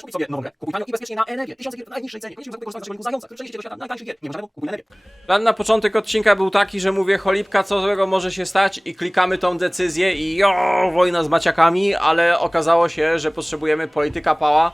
Kupić sobie nową grę? Kupuj tanio i bezpiecznie na energię. Tysiące gier w najniższej cenie. Koniecznie wykorzystać naszego linku zająca, który do świata najtańszych gier. Nie ma żadnego, kupuj energię. Plan na początek odcinka był taki, że mówię cholipka, co złego może się stać i klikamy tą decyzję i jo, wojna z maciakami, ale okazało się, że potrzebujemy polityka pała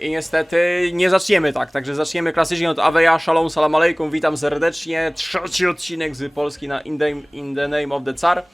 i niestety nie zaczniemy tak, także zaczniemy klasycznie od Aveya, Shalom, Salam Aleikum, witam serdecznie, trzeci odcinek z Polski na In the, in the Name of the Tsar.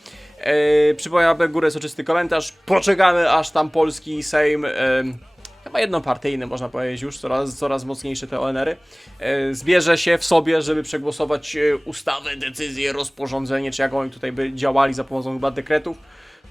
Przypomnę, aby górę soczysty komentarz, poczekamy aż tam polski Sejm... em, chyba jednopartyjny, można powiedzieć już, coraz, coraz mocniejsze te ONR-y, e, zbierze się w sobie, żeby przegłosować e, ustawę, decyzję, rozporządzenie, czy jak oni tutaj by działali za pomocą chyba dekretów,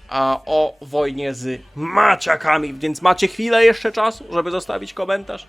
a o wojnie z maciakami, więc macie chwilę jeszcze czasu, żeby zostawić komentarz,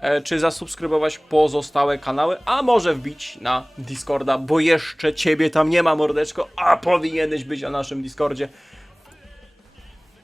e, czy zasubskrybować pozostałe kanały, a może wbić na Discorda, bo jeszcze ciebie tam nie ma, mordeczko, a powinieneś być na naszym Discordzie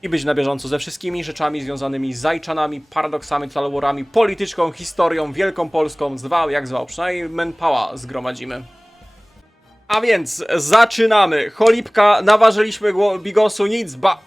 i być na bieżąco ze wszystkimi rzeczami związanymi z zajczanami, paradoksami, talworami, polityczką, historią, Wielką Polską, zwał jak zwał, przynajmniej manpower zgromadzimy. A więc zaczynamy. Cholipka, naważyliśmy bigosu, nic ba...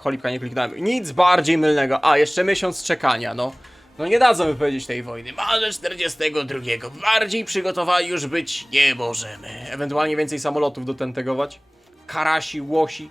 Cholipka nie kliknąłem. Nic bardziej mylnego. A, jeszcze miesiąc czekania, no. No nie dadzą wypowiedzieć tej wojny. Marze 42. Bardziej przygotowani już być nie możemy. Ewentualnie więcej samolotów dotentegować. Karasi, łosi,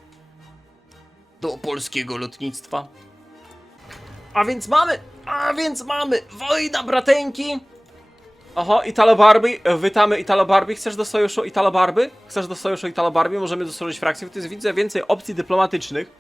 do polskiego lotnictwa. A więc mamy, a więc mamy wojna brateńki. Oho, Italo Barbie, witamy Italo Barbie. Chcesz do sojuszu Italo Barbie? Chcesz do sojuszu Italo Barbie? Możemy dostroić frakcję. To jest widzę więcej opcji dyplomatycznych,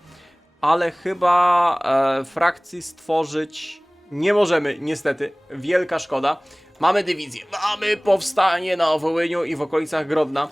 ale chyba e, frakcji stworzyć nie możemy, niestety. Wielka szkoda. Mamy dywizję, mamy powstanie na Wołyniu i w okolicach Grodna.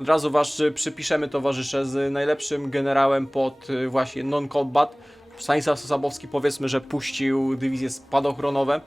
Od razu was y, przypiszemy towarzysze z najlepszym generałem pod y, właśnie non-combat. Stanisław Sosabowski powiedzmy, że puścił dywizje spadochronowe.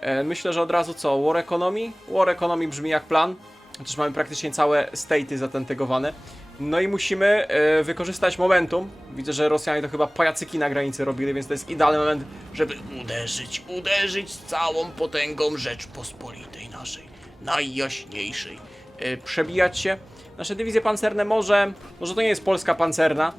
E, Myślę, że od razu co? War Economy? War Economy brzmi jak plan. Chociaż mamy praktycznie całe staty zatentegowane. No i musimy e, wykorzystać momentum. Widzę, że Rosjanie to chyba pajacyki na granicy robili, więc to jest idealny moment, żeby uderzyć, uderzyć z całą potęgą Rzeczpospolitej naszej, najjaśniejszej. E, Przebijać się. Nasze dywizje pancerne może, może to nie jest polska pancerna,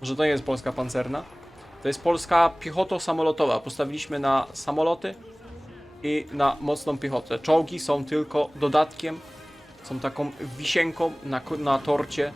może to nie jest polska pancerna. To jest polska piechoto-samolotowa. Postawiliśmy na samoloty i na mocną piechotę. Czołgi są tylko dodatkiem, są taką wisienką na, na torcie.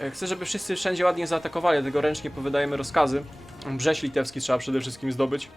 E, Chcę, żeby wszyscy wszędzie ładnie zaatakowali, dlatego ręcznie powydajemy rozkazy. Brześć litewski trzeba przede wszystkim zdobyć.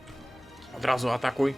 Od razu atakuj.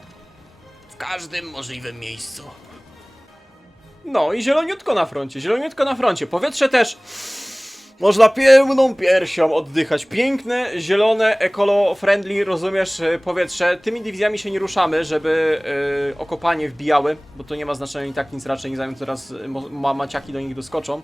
W każdym możliwym miejscu. No i zieloniutko na froncie, zieloniutko na froncie. Powietrze też można pełną piersią oddychać. Piękne, zielone, ekolo-friendly, rozumiesz, e, powietrze. Tymi dywizjami się nie ruszamy, żeby e, okopanie wbijały, bo to nie ma znaczenia i tak nic raczej, zanim teraz e, maciaki do nich doskoczą.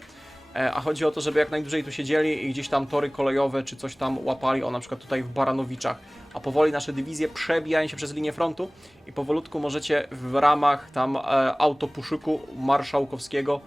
E, a chodzi o to, żeby jak najdłużej tu siedzieli i gdzieś tam tory kolejowe czy coś tam łapali, o na przykład tutaj w Baranowiczach. A powoli nasze dywizje przebijają się przez linię frontu i powolutku możecie w ramach tam e, autopuszyku marszałkowskiego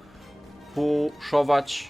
puszować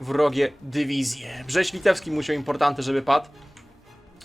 wrogie dywizje. Brześć litewski mucio importante, żeby padł.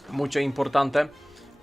Mucio importante.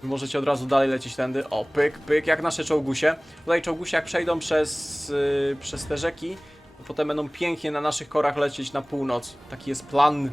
Wy możecie od razu dalej lecieć tędy. O, pyk, pyk, jak nasze czołgusie. Tutaj czołgusie jak przejdą przez, yy, przez te rzeki, potem będą pięknie na naszych korach lecieć na północ. Taki jest plan.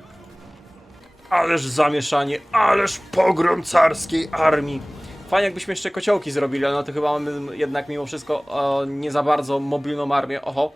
Ależ zamieszanie, ależ pogrom carskiej armii. Fajnie jakbyśmy jeszcze kociołki zrobili, ale no to chyba mamy jednak mimo wszystko e, nie za bardzo mobilną armię. Oho,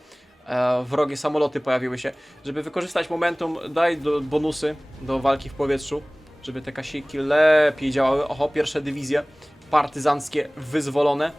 e, wrogie samoloty pojawiły się. Żeby wykorzystać momentum, daj do, bonusy do walki w powietrzu, żeby te kasiki lepiej działały. Oho, pierwsze dywizje partyzanckie wyzwolone.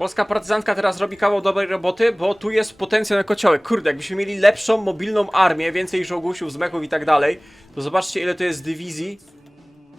Polska partyzantka teraz robi kawał dobrej roboty, bo tu jest potencjał kociołek. Kurde, jakbyśmy mieli lepszą, mobilną armię, więcej żołgusiów, zmechów i tak dalej, to zobaczcie ile to jest dywizji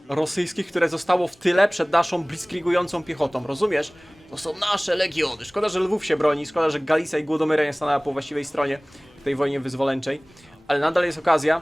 rosyjskich, które zostało w tyle przed naszą blitzkriegującą piechotą, rozumiesz? To są nasze legiony. Szkoda, że Lwów się broni, szkoda, że Galicja i Głodomyra nie stanęła po właściwej stronie w tej wojnie wyzwoleńczej, ale nadal jest okazja,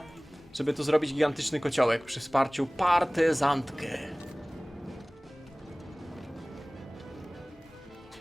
żeby tu zrobić gigantyczny kociołek przy wsparciu partyzantkę.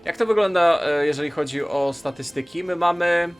Jak to wygląda, e, jeżeli chodzi o statystyki? My mamy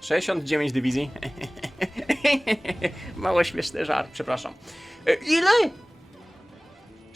69 dywizji. Mało śmieszny żart, przepraszam. E, Ile?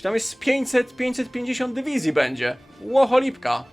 Tam jest 500, 550 dywizji będzie. Łoholipka.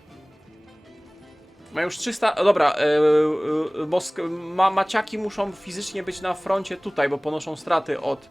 Ma już 300. O, dobra, e, e, Mosk- ma, Maciaki muszą fizycznie być na froncie tutaj, bo ponoszą straty od,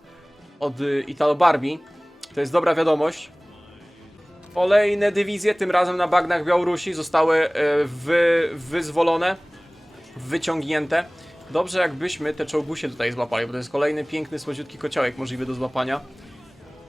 od Italo Barbie. To jest dobra wiadomość. Kolejne dywizje, tym razem na bagnach Białorusi, zostały e, wy, wyzwolone, wyciągnięte. Dobrze jakbyśmy te czołgusie tutaj złapali, bo to jest kolejny piękny, słodziutki kociołek możliwy do złapania.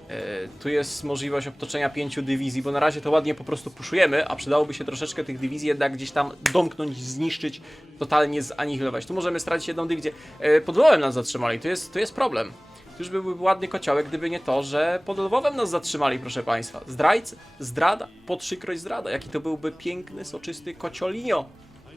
E, Tu jest możliwość obtoczenia pięciu dywizji, bo na razie to ładnie po prostu puszujemy, a przydałoby się troszeczkę tych dywizji jednak gdzieś tam domknąć, zniszczyć, totalnie zanihilować. Tu możemy stracić jedną dywizję. E, Pod nas zatrzymali, to jest, to jest problem. Już byłby ładny kociołek, gdyby nie to, że pod Lwowem nas zatrzymali, proszę Państwa. Zdrajcy, zdrada, po trzykroć zdrada. Jaki to byłby piękny, soczysty kociolinio.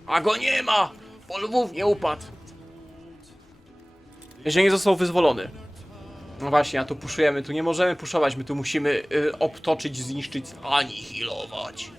A go nie ma! Bo Lwów nie upadł. Jeżeli nie został wyzwolony. No właśnie, a tu puszujemy, tu nie możemy puszować, my tu musimy y, obtoczyć, zniszczyć, anihilować.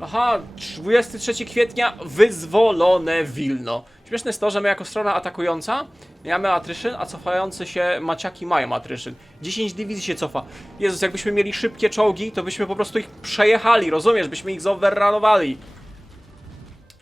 Aha, 23 kwietnia, wyzwolone Wilno. Śmieszne jest to, że my jako strona atakująca mamy atryszyn, a cofające się maciaki mają atryszyn. 10 dywizji się cofa. Jezus, jakbyśmy mieli szybkie czołgi, to byśmy po prostu ich przejechali, rozumiesz? Byśmy ich zoverranowali.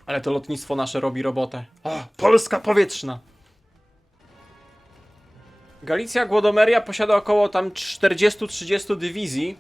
Ale to lotnictwo nasze robi robotę. O, Polska powietrzna. Galicja Głodomeria posiada około tam 40-30 dywizji.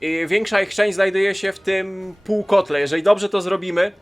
I większa ich część znajduje się w tym półkotle. Jeżeli dobrze to zrobimy,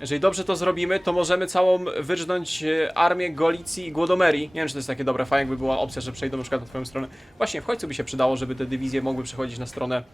jeżeli dobrze to zrobimy, to możemy całą wyrżnąć e, armię Galicji i Głodomerii. Nie wiem, czy to jest takie dobre, fajnie jakby była opcja, że przejdą na przykład na twoją stronę. Właśnie, w końcu by się przydało, żeby te dywizje mogły przechodzić na stronę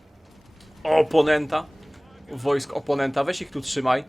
oponenta. Wojsk oponenta. Weź ich tu trzymaj,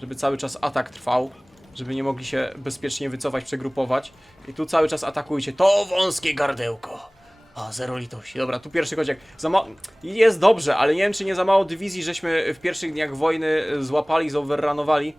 żeby cały czas atak trwał. Żeby nie mogli się bezpiecznie wycofać, przegrupować. I tu cały czas atakujcie. To wąskie gardełko. A, zero litości. Dobra, tu pierwszy kociak. Za ma... Jest dobrze, ale nie wiem, czy nie za mało dywizji, żeśmy w pierwszych dniach wojny złapali, zoverranowali.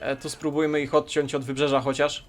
E, to spróbujmy ich odciąć od wybrzeża chociaż.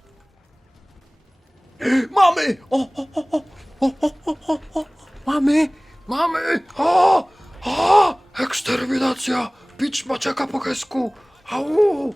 Mamy! O, o, o, o, o, o, o, o, Mamy! Mamy! O! O! Eksterminacja! Pić maciaka po kesku! Au!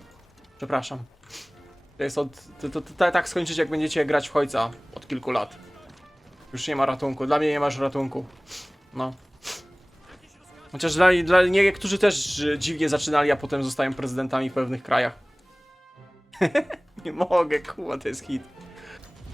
Przepraszam. To jest od... To, to, to, tak skończyć, jak będziecie grać w Hojca od kilku lat. Już nie ma ratunku. Dla mnie nie masz ratunku. No. Chociaż dla, dla niektórzy też dziwnie zaczynali, a potem zostają prezydentami w pewnych krajach. nie mogę, kurwa, to jest hit.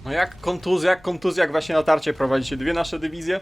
No jak kontuzja, jak kontuzja, jak właśnie natarcie prowadzicie. Dwie nasze dywizje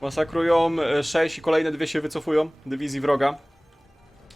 masakrują, e, sześć i kolejne dwie się wycofują. Dywizji wroga.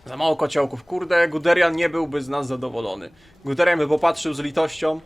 Za mało kociołków. Kurde, Guderian nie byłby z nas zadowolony. Guderian by popatrzył z litością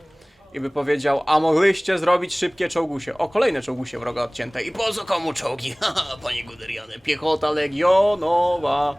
i by powiedział, a mogliście zrobić szybkie czołgusie. O, kolejne czołgusie wroga odcięte. I po co komu czołgi? Haha, panie Guderianie, piechota legionowa.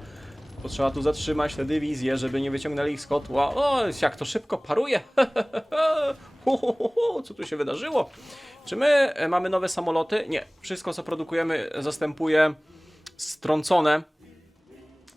Potrzeba tu zatrzymać te dywizje, żeby nie wyciągnęli ich z kotła. O, jak to szybko paruje. Co tu się wydarzyło? Czy my e, mamy nowe samoloty? Nie. Wszystko, co produkujemy, zastępuje strącone.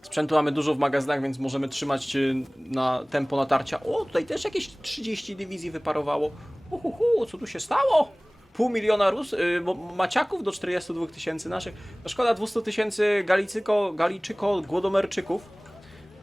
Sprzętu mamy dużo w magazynach, więc możemy trzymać y, na tempo natarcia. O, tutaj też jakieś 30 dywizji wyparowało. Uhuhu, co tu się stało? Pół miliona Rus y, maciaków do 42 tysięcy naszych. No szkoda 200 tysięcy Galicyko, Galiczyko, Głodomerczyków.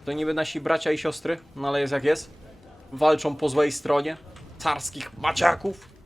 To niby nasi bracia i siostry, no ale jest jak jest. Walczą po złej stronie. Carskich maciaków.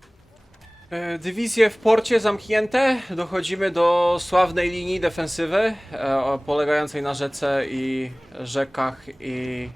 E, Dywizje w porcie zamknięte. Dochodzimy do sławnej linii defensywy, e, polegającej na rzece i rzekach i,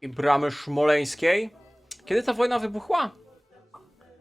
i bramy szmoleńskiej. Kiedy ta wojna wybuchła?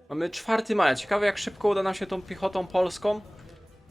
Mamy 4 maja. Ciekawe jak szybko uda nam się tą piechotą polską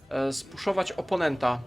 e, spuszować oponenta.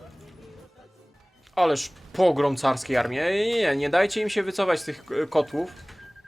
Ależ pogrom carskiej armii. Nie, nie, nie, dajcie im się wycofać z tych kotłów.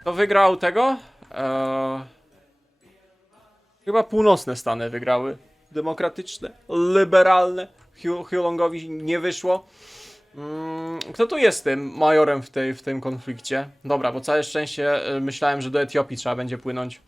To wygrał tego? Eee... Chyba północne Stany wygrały. Demokratyczne, liberalne. Hugh, Hugh Longowi nie wyszło. Mm, kto tu jest tym majorem w, tej, w tym konflikcie? Dobra, bo całe szczęście y, myślałem, że do Etiopii trzeba będzie płynąć.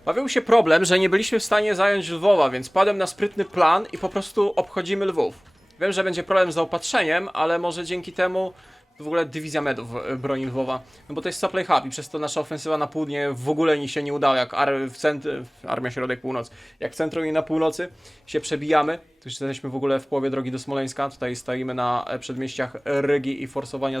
Bawił się problem, że nie byliśmy w stanie zająć Lwowa, więc padłem na sprytny plan i po prostu obchodzimy Lwów. Wiem, że będzie problem z zaopatrzeniem, ale może dzięki temu w ogóle dywizja medów e, broni Lwowa. No bo to jest supply hub i przez to nasza ofensywa na południe w ogóle nie się nie udała, jak ar w Armia Środek Północ. Jak w centrum i na północy się przebijamy, już jesteśmy w ogóle w połowie drogi do Smoleńska, tutaj stoimy na e, przedmieściach Rygi i forsowania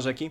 rzeki.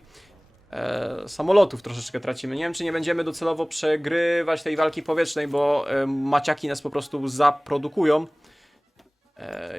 E, samolotów troszeczkę tracimy. Nie wiem, czy nie będziemy docelowo przegrywać tej walki powietrznej, bo maciaki nas po prostu zaprodukują.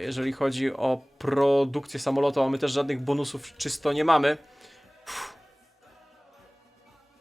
Jeżeli chodzi o produkcję samolotu, a my też żadnych bonusów czysto nie mamy.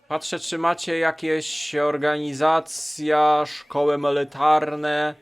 Patrzę, czy macie jakieś organizacja, szkoły militarne.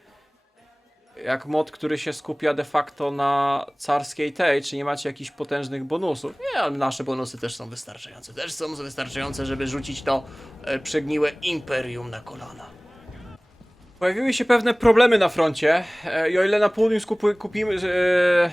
jak mod, który się skupia de facto na carskiej tej, czy nie macie jakichś potężnych bonusów? Nie, ale nasze bonusy też są wystarczające. Też są wystarczające, żeby rzucić to e, przegniłe imperium na kolana. Pojawiły się pewne problemy na froncie e, i o ile na południu kupimy, e,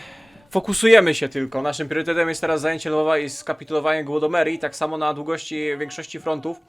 fokusujemy się tylko, naszym priorytetem jest teraz zajęcie Lwowa i skapitulowanie Głodomerii, tak samo na długości większości frontów.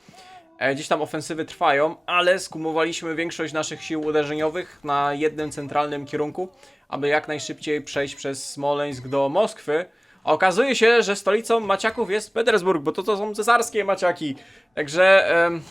E, Gdzieś tam ofensywy trwają, ale skumowaliśmy większość naszych sił uderzeniowych na jednym centralnym kierunku, aby jak najszybciej przejść przez Smoleńsk do Moskwy. A okazuje się, że stolicą Maciaków jest Petersburg, bo to, to są cesarskie Maciaki. Także em,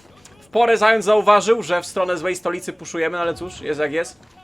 w porę zając zauważył, że w stronę złej stolicy puszujemy, no ale cóż, jest jak jest.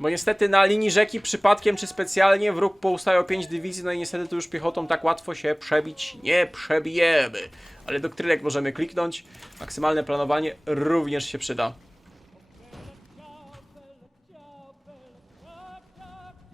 Bo niestety na linii rzeki przypadkiem czy specjalnie wróg poustawiał 5 dywizji, no i niestety tu już piechotą tak łatwo się przebić nie przebijemy. Ale doktrynek możemy kliknąć. Maksymalne planowanie również się przyda.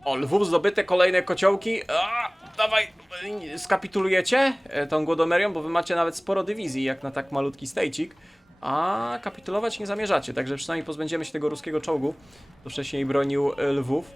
O, Lwów zdobyte, kolejne kociołki. A, dawaj, skapitulujecie e, tą Głodomerią, bo wy macie nawet sporo dywizji, jak na tak malutki stejcik. A kapitulować nie zamierzacie, także przynajmniej pozbędziemy się tego ruskiego czołgu, to wcześniej bronił e, Lwów.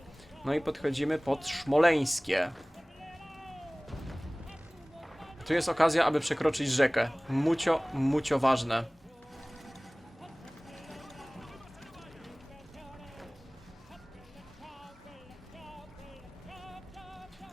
No i podchodzimy pod Szmoleńskie. Tu jest okazja, aby przekroczyć rzekę. Mucio, mucio ważne.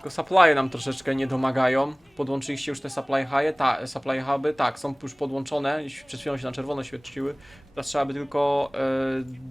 Tylko supply nam troszeczkę nie domagają. Podłączyliście już te supply hub'y? Ta, supply huby? Tak, są już podłączone. Przed chwilą się na czerwono świeciły. Teraz trzeba by tylko e,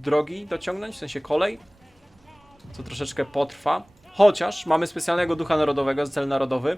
drogi dociągnąć, w sensie kolej. Co troszeczkę potrwa. Chociaż mamy specjalnego ducha narodowego, cel narodowy.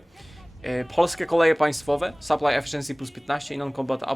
E, polskie koleje państwowe, supply efficiency plus 15 i non-combat, e,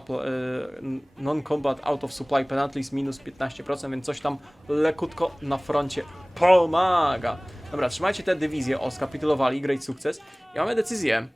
non-combat out of supply penalties minus 15%, więc coś tam lekutko na froncie pomaga. Dobra, trzymajcie te dywizje, o, skapitulowali, great sukces. I mamy decyzję.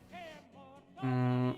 Mm.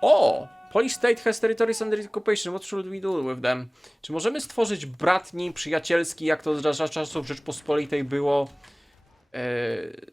O! Polish state has territories under occupation, what should we do with them? Czy możemy stworzyć bratni, przyjacielski, jak to za czasów Rzeczpospolitej było, e,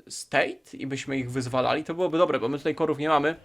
state i byśmy ich wyzwalali? To byłoby dobre, bo my tutaj korów nie mamy.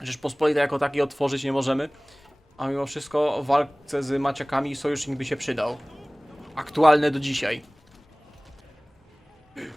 Rzeczpospolitej jako taki otworzyć nie możemy. A mimo wszystko w walce z maciakami sojusznik by się przydał. Aktualne do dzisiaj.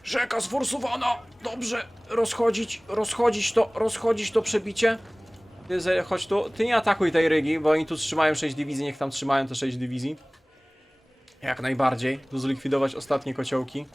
Rzeka sforsowana! Dobrze, rozchodzić, rozchodzić to, rozchodzić to przebicie. Ty, chodź tu, ty nie atakuj tej rygi, bo oni tu trzymają 6 dywizji, niech tam trzymają te 6 dywizji. Jak najbardziej, tu zlikwidować ostatnie kociołki.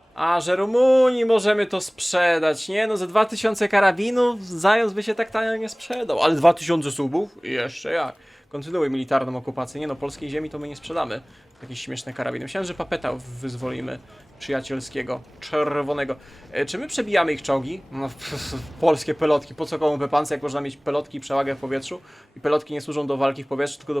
A, że Rumunii możemy to sprzedać, nie? No za 2000 karabinów zając by się tak tanio nie sprzedał, ale 2000 subów? Jeszcze jak. Kontynuuj militarną okupację. Nie no, polskiej ziemi to my nie sprzedamy. Jakieś śmieszne karabiny. Myślałem, że papeta wyzwolimy przyjacielskiego, czerwonego. E, czy my przebijamy ich czołgi? No, polskie pelotki. Po co komu pepance, jak można mieć pelotki i przewagę w powietrzu? I pelotki nie służą do walki w powietrzu, tylko do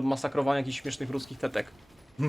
masakrowania jakichś śmiesznych ruskich tetek.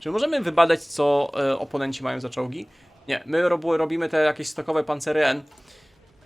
Czy możemy wybadać, co e, oponenci mają za czołgi? Nie, my rob, robimy te jakieś stokowe pancery N.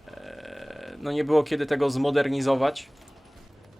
E, no nie było kiedy tego zmodernizować.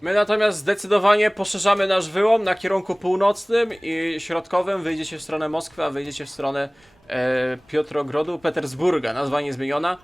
My natomiast zdecydowanie poszerzamy nasz wyłom na kierunku północnym i środkowym. Wyjdziecie w stronę Moskwy, a wyjdziecie w stronę e, Piotrogrodu, Petersburga. Nazwa nie zmieniona.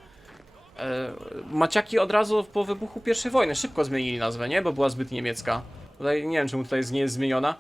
E, Maciaki od razu po wybuchu I wojny szybko zmienili nazwę, nie? Bo była zbyt niemiecka. Tutaj nie wiem, czemu tutaj nie jest zmieniona.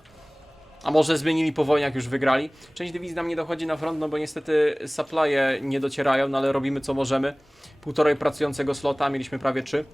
A może zmienili po wojnie, jak już wygrali. Część dywizji nam nie dochodzi na front, no bo niestety supply'e nie docierają, no ale robimy co możemy. Półtorej pracującego slota, mieliśmy prawie trzy.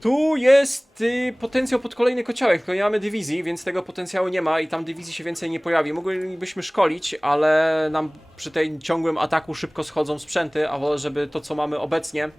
Tu jest y, potencjał pod kolejny kociołek, tylko nie mamy dywizji, więc tego potencjału nie ma i tam dywizji się więcej nie pojawi. Moglibyśmy szkolić, ale nam przy tej ciągłym ataku szybko schodzą sprzęty, a wolę, żeby to co mamy obecnie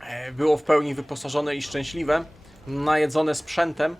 e, było w pełni wyposażone i szczęśliwe, najedzone sprzętem,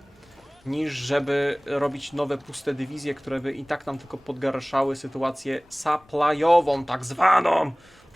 niż żeby robić nowe puste dywizje, które by i tak nam tylko podgarszały sytuację supplyową, tak zwaną.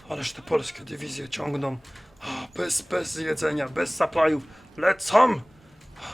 Ależ te polskie dywizje ciągną. Bez, bez jedzenia, bez supplyów. Lecą!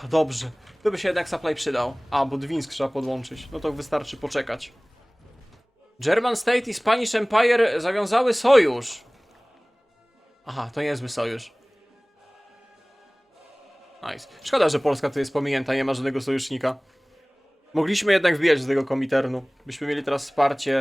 Dobrze. To by się jednak supply przydał. A, bo Dwinsk trzeba podłączyć. No to wystarczy poczekać. German State i Spanish Empire zawiązały sojusz. Aha, to niezły sojusz. Nice. Szkoda, że Polska tu jest pominięta, nie ma żadnego sojusznika. Mogliśmy jednak wbijać z tego komiternu. Byśmy mieli teraz wsparcie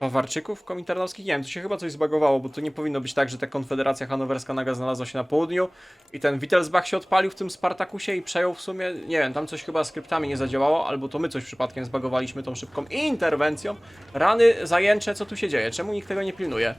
Bawarczyków komintarnowskich? Nie wiem, tu się chyba coś zbagowało, bo to nie powinno być tak, że ta konfederacja hanowerska naga znalazła się na południu i ten Wittelsbach się odpalił w tym Spartakusie i przejął w sumie, nie wiem, tam coś chyba z kryptami nie zadziałało, albo to my coś przypadkiem zbagowaliśmy tą szybką interwencją. Rany zajęcze, co tu się dzieje? Czemu nikt tego nie pilnuje?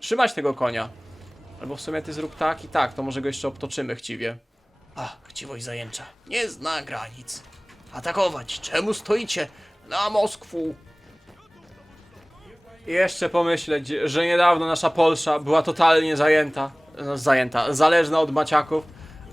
Trzymać tego konia. Albo w sumie ty zrób tak i tak, to może go jeszcze obtoczymy chciwie. Ach, chciwość zajęcza. Nie zna granic. Atakować. Czemu stoicie? Na Moskwu. Jeszcze pomyśleć, że niedawno nasza Polsza była totalnie zajęta, no, zajęta, zależna od Maciaków,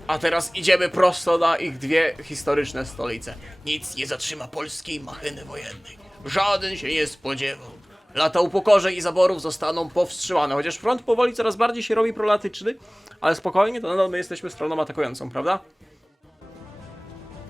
A teraz idziemy prosto na ich dwie historyczne stolice. Nic nie zatrzyma polskiej machiny wojennej. Żaden się nie spodziewał. Lata upokorzeń i zaborów zostaną powstrzymane, chociaż front powoli coraz bardziej się robi prolatyczny, ale spokojnie, to nadal my jesteśmy stroną atakującą, prawda?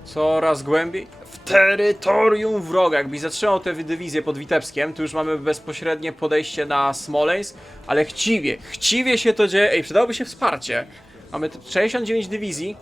Coraz głębiej terytorium wroga. Jakbyś zatrzymał tę dywizję pod Witebskiem, tu już mamy bezpośrednie podejście na Smoleńsk, ale chciwie, chciwie się to dzieje. Ej, przydałoby się wsparcie. Mamy tu 69 dywizji.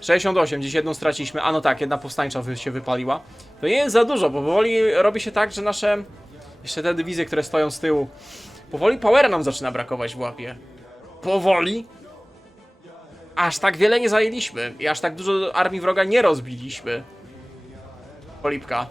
68, gdzieś jedną straciliśmy. A no tak, jedna powstańcza wy- się wypaliła. To nie jest za dużo, bo powoli robi się tak, że nasze. Jeszcze te dywizje, które stoją z tyłu. Powoli powera nam zaczyna brakować w łapie. Powoli. Aż tak wiele nie zajęliśmy. I aż tak dużo armii wroga nie rozbiliśmy. Polipka.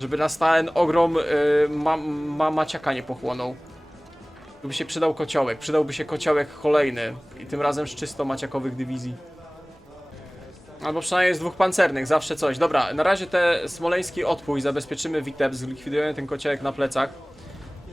Żeby nas ten ogrom y, ma, ma, maciaka nie pochłonął. Tu by się przydał kociołek. Przydałby się kociołek kolejny. I tym razem z czysto maciakowych dywizji. Albo przynajmniej z dwóch pancernych, zawsze coś. Dobra, na razie te smoleński odpój zabezpieczymy Witeb, zlikwidujemy ten kociołek na plecach.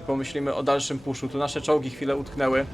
Pomyślimy o dalszym puszu. Tu nasze czołgi chwilę utknęły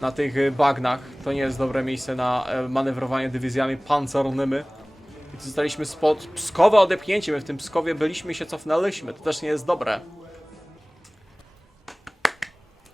na tych bagnach. To nie jest dobre miejsce na e, manewrowanie dywizjami pancernymi. I zostaliśmy spod Pskowa odepchnięci. My w tym Pskowie byliśmy się cofnęliśmy. To też nie jest dobre.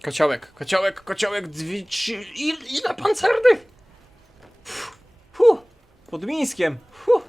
Kociołek, kociołek, kociołek, dwie, trzy, il, ile pancernych? Fuh, pod Mińskiem. Fuh,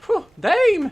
fuh, Dame.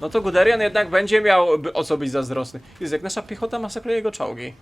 No to Guderian jednak będzie miał o co być zazdrosny. Jest jak nasza piechota masakruje jego czołgi.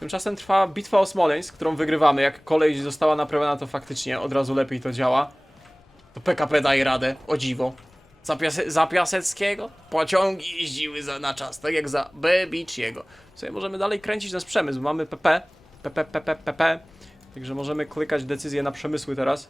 Tymczasem trwa bitwa o Smoleńsk, którą wygrywamy. Jak kolej została naprawiona, to faktycznie od razu lepiej to działa. To PKP daje radę, o dziwo. Za, Piase za Piaseckiego pociągi jeździły za, na czas, tak jak za Bebiciego. Sobie możemy dalej kręcić nasz przemysł, mamy PP, PP, PP, PP. Także możemy klikać decyzje na przemysły teraz.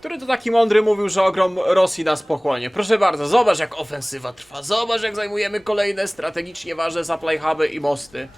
Który to taki mądry mówił, że ogrom Rosji nas pochłonie. Proszę bardzo, zobacz jak ofensywa trwa. Zobacz jak zajmujemy kolejne strategicznie ważne supply huby i mosty.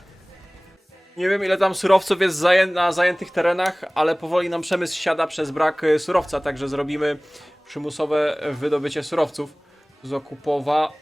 Nie wiem ile tam surowców jest zaję na zajętych terenach, ale powoli nam przemysł siada przez brak y, surowca, także zrobimy przymusowe wydobycie surowców z okupowa.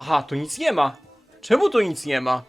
Aha, tu nic nie ma. Czemu tu nic nie ma?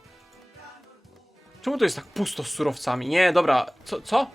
Czemu to jest tak pusto z surowcami? Nie, dobra, co? co?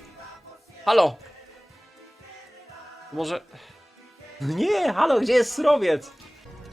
Halo? Może... Nie, halo, gdzie jest surowiec?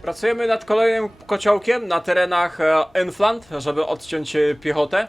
Pracujemy nad kolejnym kociołkiem na terenach e, Enfland, żeby odciąć e, piechotę.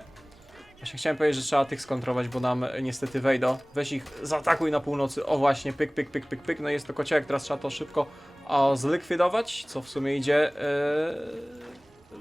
Właśnie chciałem powiedzieć, że trzeba tych skontrować, bo nam e, niestety wejdą. Weź ich, zaatakuj na północy. O właśnie, pyk, pyk, pyk, pyk, pyk. No jest to kociołek, teraz trzeba to szybko o, zlikwidować, co w sumie idzie e,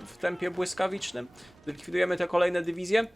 w tempie błyskawicznym. Zlikwidujemy te kolejne dywizje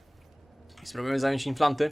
i spróbujemy zająć implanty.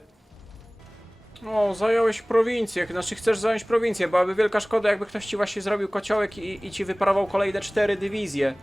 O, zająłeś prowincję, znaczy chcesz zająć prowincję, byłaby wielka szkoda, jakby ktoś ci właśnie zrobił kociołek i, i ci wyparował kolejne cztery dywizje.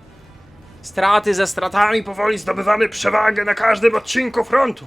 Straty ze stratami powoli Zdobywamy przewagę na każdym odcinku frontu.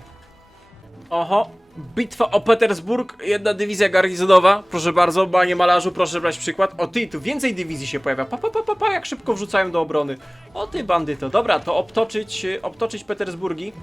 Oho, bitwa o Petersburg, jedna dywizja garnizonowa, proszę bardzo, panie malarzu, proszę brać przykład. O ty, tu więcej dywizji się pojawia, pa, pa, pa, pa, pa jak szybko wrzucają do obrony. O ty, bandyto, dobra, to obtoczyć, obtoczyć Petersburgi.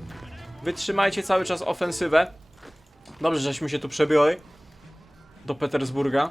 Wytrzymajcie cały czas ofensywę. Dobrze, żeśmy się tu przebyli do Petersburga.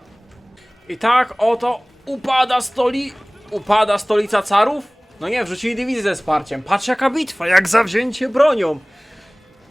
I tak oto upada stoli... upada stolica carów. No nie, wrzucili dywizję ze wsparciem. Patrz jaka bitwa, jak zawzięcie bronią.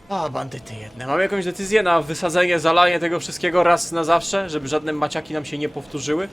A, bandyty jedne. Mamy jakąś decyzję na wysadzenie, zalanie tego wszystkiego raz na zawsze, żeby żadne maciaki nam się nie powtórzyły?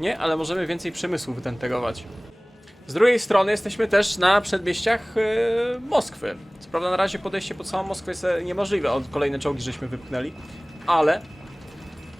Nie, ale możemy więcej przemysłu wytentegować. Z drugiej strony jesteśmy też na przedmieściach yy, Moskwy. Co prawda na razie podejście pod samą Moskwę jest e, niemożliwe, od kolejne czołgi żeśmy wypchnęli, ale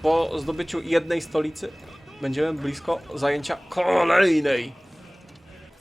po zdobyciu jednej stolicy będziemy blisko zajęcia kolejnej.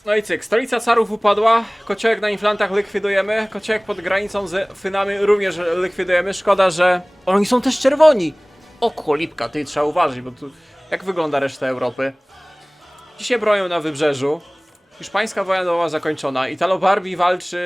No i cyk, stolica carów upadła, kociołek na inflantach likwidujemy, kociołek pod granicą z Fynami również likwidujemy, szkoda, że oni są też czerwoni. O cholipka, ty trzeba uważać, bo tu jak wygląda reszta Europy? Dzisiaj broją na wybrzeżu. Hiszpańska wojna domowa zakończona. Italo Barbie walczy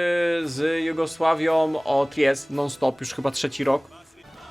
z Jugosławią o Triest non-stop, już chyba trzeci rok.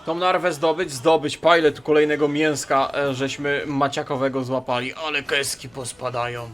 Tą narwę zdobyć, zdobyć. Pa ile tu kolejnego mięska, e, żeśmy maciakowego złapali. Ale keski pospadają.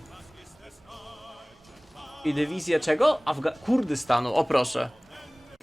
I dywizję czego? Afga Kurdystanu, o proszę.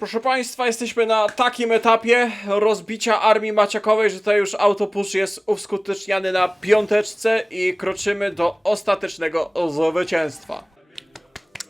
Proszę Państwa, jesteśmy na takim etapie rozbicia armii maciakowej, że to już autopush jest uskuteczniany na piąteczce i kroczymy do ostatecznego zwycięstwa.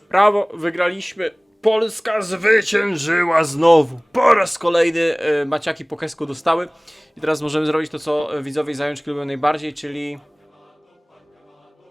Brawo, wygraliśmy. Polska zwyciężyła znowu. Po raz kolejny e, maciaki po kesku dostały. I teraz możemy zrobić to, co widzowie i zajączki lubią najbardziej, czyli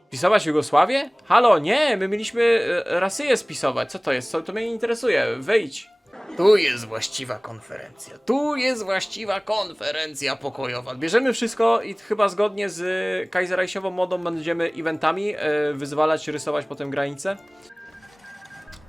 Spisować Jugosławię? Halo, nie, my mieliśmy e, Rasyję spisować. Co to jest? Co to mnie nie interesuje? Wyjdź. Tu jest właściwa konferencja. Tu jest właściwa konferencja pokojowa. Bierzemy wszystko i chyba zgodnie z kaiserreichową modą będziemy eventami e, wyzwalać, rysować potem granice.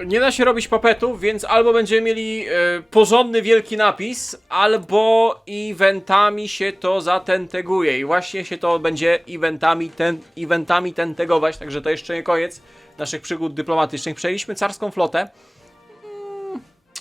Nie da się robić papetów, więc albo będziemy mieli e, porządny wielki napis, albo eventami się to zatenteguje. I właśnie się to będzie eventami, ten, eventami tentegować, także to jeszcze nie koniec naszych przygód dyplomatycznych. Przejęliśmy carską flotę.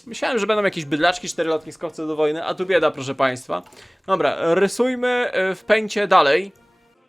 Myślałem, że będą jakieś bydlaczki, cztery lotniskowce do wojny, a tu bieda, proszę państwa. Dobra, rysujmy e, w pęcie dalej.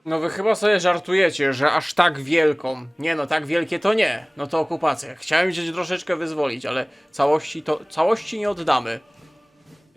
No wy chyba sobie żartujecie, że aż tak wielką. Nie no, tak wielkie to nie. No to okupacja. Chciałem cię troszeczkę wyzwolić, ale całości to całości nie oddamy.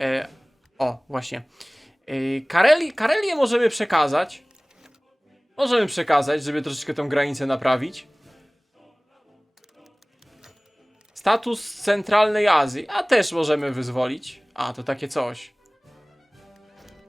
E, o, właśnie. E, Kareli, Karelię możemy przekazać. Możemy przekazać, żeby troszeczkę tą granicę naprawić. Status centralnej Azji, a też możemy wyzwolić. A, to takie coś.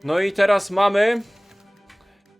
No i teraz mamy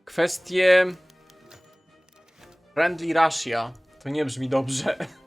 kwestię Friendly Russia. To nie brzmi dobrze.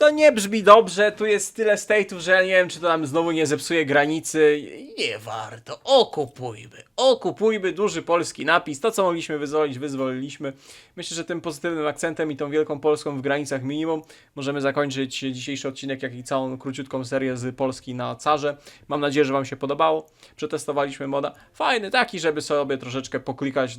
To nie brzmi dobrze, tu jest tyle state'ów, że nie wiem, czy to nam znowu nie zepsuje granicy. Nie warto. Okupujmy. Okupujmy duży polski napis. To, co mogliśmy wyzwolić, wyzwoliliśmy. Myślę, że tym pozytywnym akcentem i tą wielką Polską w granicach minimum możemy zakończyć dzisiejszy odcinek, jak i całą króciutką serię z Polski na Carze. Mam nadzieję, że Wam się podobało. Przetestowaliśmy moda. Fajny taki, żeby sobie troszeczkę poklikać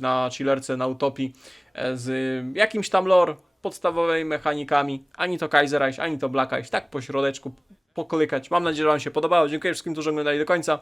na chillerce, na utopii e, z jakimś tam lore, podstawowymi mechanikami. Ani to Kaiserreich, ani to Black Ice. Tak po środeczku poklikać. Mam nadzieję, że Wam się podobało. Dziękuję wszystkim, którzy oglądali do końca.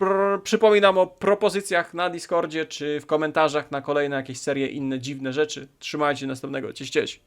Pr- przypominam o propozycjach na Discordzie czy w komentarzach na kolejne jakieś serie inne dziwne rzeczy. Trzymajcie następnego. Cześć, cześć.